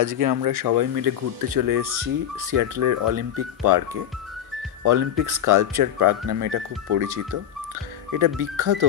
আজকে আমরা সবাই মিলে ঘুরতে চলে এসেছি সিয়াটলের অলিম্পিক পার্কে। অলিম্পিক স্কাল্পচার পার্ক নামে এটা খুব পরিচিত। এটা বিখ্যাত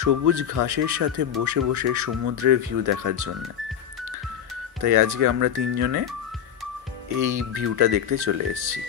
সবুজ ঘাসের সাথে বসে বসে সমুদ্রের ভিউ দেখার জন্য। তাই আজকে আমরা তিনজনে এই ভিউটা দেখতে চলে এসেছি।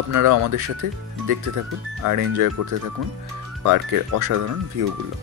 আপনারাও আমাদের সাথে দেখতে থাকুন আর এনজয় করতে থাকুন পার্কের অসাধারণ ভিউগুলো।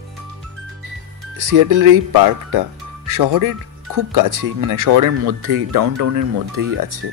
সিয়াটেলের এই পার্কটা শহরের খুব কাছেই মানে শহরের মধ্যেই ডাউন টাউনের মধ্যেই আছে।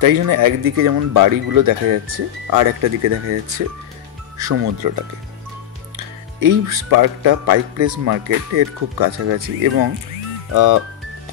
তাই জন্য একদিকে যেমন বাড়িগুলো দেখা যাচ্ছে, আর একটা দিকে দেখা যাচ্ছে সমুদ্রটাকে। এই পার্কটা পাইক প্লেস মার্কেটের খুব কাছাকাছি এবং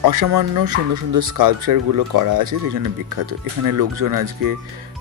অসামান্য সুন্দর সুন্দর স্কাল্পচারগুলো করা আছে, সেই জন্য বিখ্যাত। এখানে লোকজন আজকে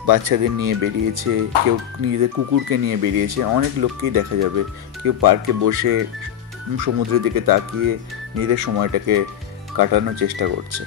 বাচ্চাদের নিয়ে বেরিয়েছে, কেউ নিজেদের কুকুরকে নিয়ে বেরিয়েছে, অনেক লোককেই দেখা যাবে। কেউ পার্কে বসে সমুদ্রের দিকে তাকিয়ে নিজেদের সময়টাকে কাটানোর চেষ্টা করছে।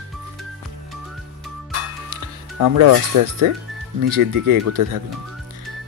আমরা আস্তে আস্তে নিচের দিকে এগোতে থাকলাম।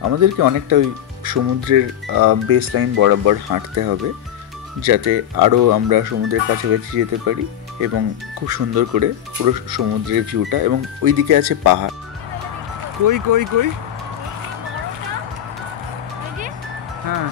আমাদেরকে অনেকটা ওই সমুদ্রের বেস লাইন বরাবর হাঁটতে হবে যাতে আরও আমরা সমুদ্রের কাছাকাছি যেতে পারি এবং খুব সুন্দর করে পুরো সমুদ্রের ভিউটা এবং ওই দিকে আছে পাহাড়। কই কই কই? হ্যাঁ।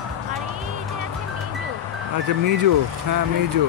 আচ্ছা মেজো। হ্যাঁ মেজো।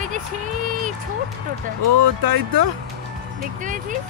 ওই যে সেই ছোট্টটা। ও তাই তো? দেখতে পেয়েছিস?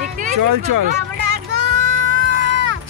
দেখতে চল চল।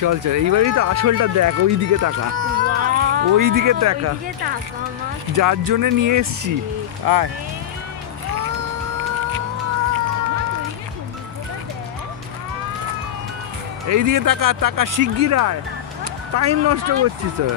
চল চল। এইবারই তো আসলটা দেখ ওই দিকে তাকা। ওই দিকে তাকা। যার জন্য নিয়ে এসছি। আয়। এই দিকে তাকা তাকা শিগগির আয়। টাইম নষ্ট করছিস তো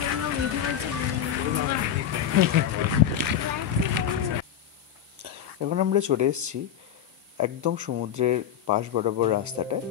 এখন আমরা চলে এসেছি একদম সমুদ্রের পাশ বরাবর রাস্তাটায়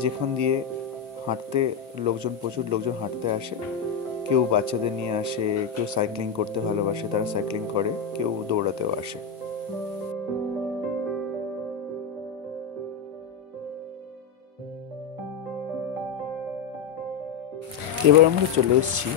যেখান দিয়ে হাঁটতে লোকজন, প্রচুর লোকজন হাঁটতে আসে। কেউ বাচ্চাদের নিয়ে আসে, কেউ সাইক্লিং করতে ভালোবাসে, তারা সাইক্লিং করে, কেউ দৌড়াতেও আসে। এবার আমরা চলে এসেছি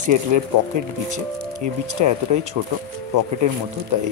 সিয়াটলের পকেট বিচে এই বিচটা এতটাই ছোট, পকেটের মতো, তাই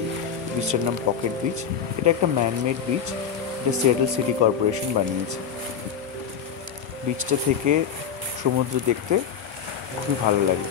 বিচটার নাম পকেট বিচ এটা একটা ম্যানমেড বিচ যা সিয়াটল সিটি কর্পোরেশন বানিয়েছে। বিচটা থেকে সমুদ্র দেখতে খুবই ভালো লাগে।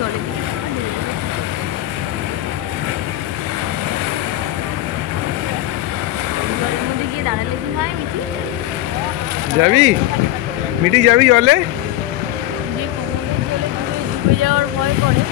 জলে দিকে টাকা দিয়ে দেবে। জলের মধ্যে গিয়ে দাঁড়ালে কি হয় মিঠি? যাবি? মিটি যাবি জলে? যে সমুদ্রের জলে ডুবে ডুবে যাওয়ার ভয় করে।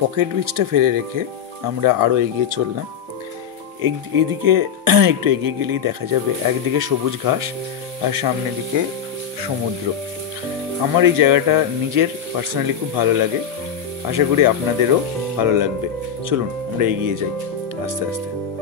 পকেট বিচটা ফেলে রেখে আমরা আরও এগিয়ে চললাম। এদিকে একটু এগিয়ে গেলেই দেখা যাবে, একদিকে সবুজ ঘাস আর সামনে দিকে সমুদ্র। আমার এই জায়গাটা নিজের পার্সোনালি খুব ভালো লাগে, আশা করি আপনাদেরও ভালো লাগবে। চলুন, আমরা এগিয়ে যাই, আস্তে আস্তে।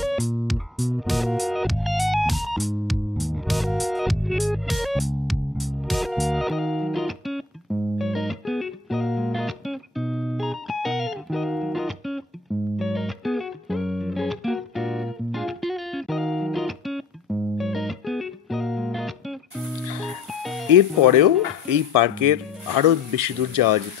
এরপরেও এই পার্কের আরও বেশি দূর যাওয়া যেত,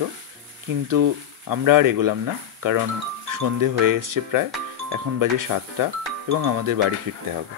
কিন্তু আমরা আর এগোলাম না, কারণ সন্ধে হয়ে এসছে প্রায়। এখন বাজে সাতটা এবং আমাদের বাড়ি ফিরতে হবে।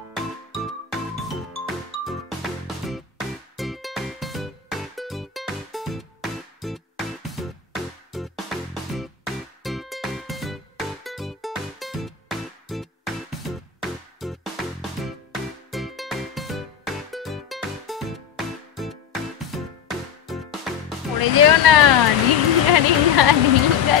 পড়ে যেও না ডিঙ্গা ডিঙ্গা ডিঙ্গা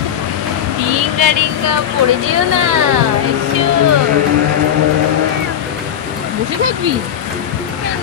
ডিঙ্গা ডিঙ্গা পড়ে যেও না এসো। বসে থাকবি?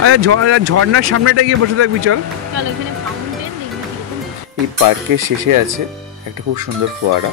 আচ্ছা ঝ- সামনেটা গিয়ে বসে থাকবি চল। চল এখানে ফাউন্টেন এই পার্কের শেষে আছে একটা খুব সুন্দর ফোয়ারা।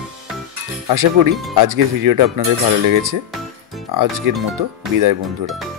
আশা করি আজকের ভিডিওটা আপনাদের ভালো লেগেছে। আজকের মতো বিদায় বন্ধুরা।